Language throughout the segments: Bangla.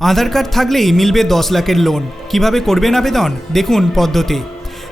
আধার কার্ড থাকলেই মিলবে দশ লাখের লোন। কীভাবে করবেন আবেদন? দেখুন পদ্ধতি।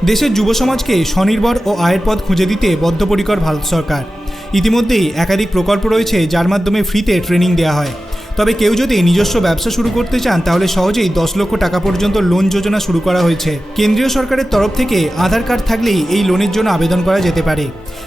দেশের যুব সমাজকে স্বনির্ভর ও আয়ের পথ খুঁজে দিতে বদ্ধপরিকর ভারত সরকার। ইতিমধ্যেই একাধিক প্রকল্প রয়েছে যার মাধ্যমে ফ্রিতে ট্রেনিং দেওয়া হয়। তবে কেউ যদি নিজস্ব ব্যবসা শুরু করতে চান, তাহলে সহজেই দশ লক্ষ টাকা পর্যন্ত লোন যোজনা শুরু করা হয়েছে। কেন্দ্রীয় সরকারের তরফ থেকে আধার কার্ড থাকলেই এই লোনের জন্য আবেদন করা যেতে পারে।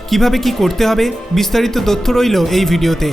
কীভাবে কি করতে হবে? বিস্তারিত তথ্য রইল এই ভিডিওতে।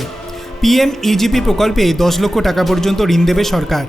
পিএম ইজিপি প্রকল্পে দশ লক্ষ টাকা পর্যন্ত ঋণ দেবে সরকার।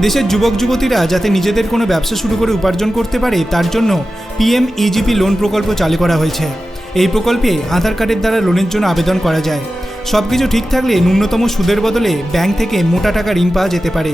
দেশের যুবক, যুবতীরা যাতে নিজেদের কোনো ব্যবসা শুরু করে উপার্জন করতে পারে, তার জন্য পিএম ইজিপি লোন প্রকল্প চালু করা হয়েছে। এই প্রকল্পে আধার কার্ডের দ্বারা লোনের জন্য আবেদন করা যায়। সব কিছু ঠিক থাকলে ন্যূনতম সুদের বদলে ব্যাংক থেকে মোটা টাকা ঋণ পাওয়া যেতে পারে।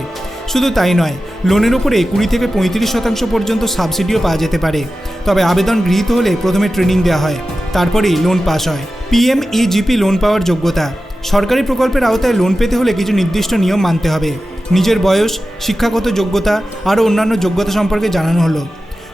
শুধু তাই নয়, লোনের উপরে কুড়ি থেকে পঁয়ত্রিশ শতাংশ পর্যন্ত সাবসিডিও পাওয়া যেতে পারে। তবে আবেদন গৃহীত হলে প্রথমে ট্রেনিং দেওয়া হয়, তারপরেই লোন পাস হয়। পিএম ইজিপি লোন পাওয়ার যোগ্যতা। সরকারি প্রকল্পের আওতায় লোন পেতে হলে কিছু নির্দিষ্ট নিয়ম মানতে হবে। নিজের বয়স, শিক্ষাগত যোগ্যতা আরও অন্যান্য যোগ্যতা সম্পর্কে জানানো হলো।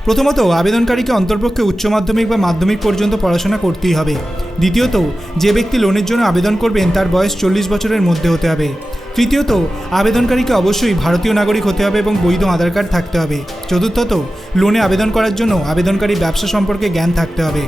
প্রথমত, আবেদনকারীকে অন্তর্পক্ষে উচ্চ মাধ্যমিক বা মাধ্যমিক পর্যন্ত পড়াশোনা করতেই হবে। দ্বিতীয়ত, যে ব্যক্তি লোনের জন্য আবেদন করবেন তার বয়স চল্লিশ বছরের মধ্যে হতে হবে। তৃতীয়ত, আবেদনকারীকে অবশ্যই ভারতীয় নাগরিক হতে হবে এবং বৈধ আধার কার্ড থাকতে হবে। চতুর্থত লোনে আবেদন করার জন্য আবেদনকারী ব্যবসা সম্পর্কে জ্ঞান থাকতে হবে।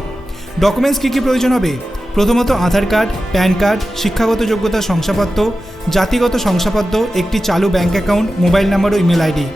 ডকুমেন্টস কী কী প্রয়োজন হবে? প্রথমত আধার কার্ড, প্যান কার্ড, শিক্ষাগত যোগ্যতা শংসাপত্র, জাতিগত শংসাপত্র, একটি চালু ব্যাংক অ্যাকাউন্ট, মোবাইল নাম্বার ও ইমেল আইডি।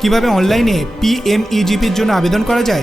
কীভাবে অনলাইনে পিএমইজিপির জন্য আবেদন করা যায়?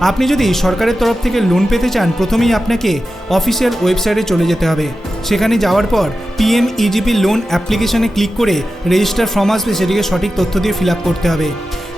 আপনি যদি সরকারের তরফ থেকে লোন পেতে চান, প্রথমেই আপনাকে অফিসিয়াল ওয়েবসাইটে চলে যেতে হবে। সেখানে যাওয়ার পর পিএমইজিপি লোন অ্যাপ্লিকেশনে ক্লিক করে রেজিস্টার ফর্ম আসবে, সেটিকে সঠিক তথ্য দিয়ে ফিল করতে হবে।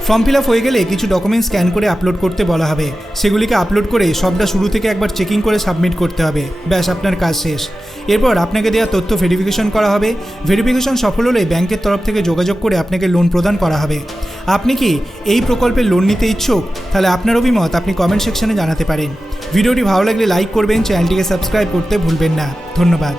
ফর্ম ফিল আপ হয়ে গেলে কিছু ডকুমেন্ট স্ক্যান করে আপলোড করতে বলা হবে। সেগুলিকে আপলোড করে সবটা শুরু থেকে একবার চেকিং করে সাবমিট করতে হবে। ব্যাস, আপনার কাজ শেষ। এরপর আপনাকে দেওয়া তথ্য ভেরিফিকেশন করা হবে। ভেরিফিকেশন সফল হলে ব্যাংকের তরফ থেকে যোগাযোগ করে আপনাকে লোন প্রদান করা হবে। আপনি কি এই প্রকল্পে লোন নিতে ইচ্ছুক? তাহলে আপনার অভিমত আপনি কমেন্ট সেকশনে জানাতে পারেন। ভিডিওটি ভালো লাগলে লাইক করবেন চ্যানেলটিকে সাবস্ক্রাইব করতে ভুলবেন না। ধন্যবাদ।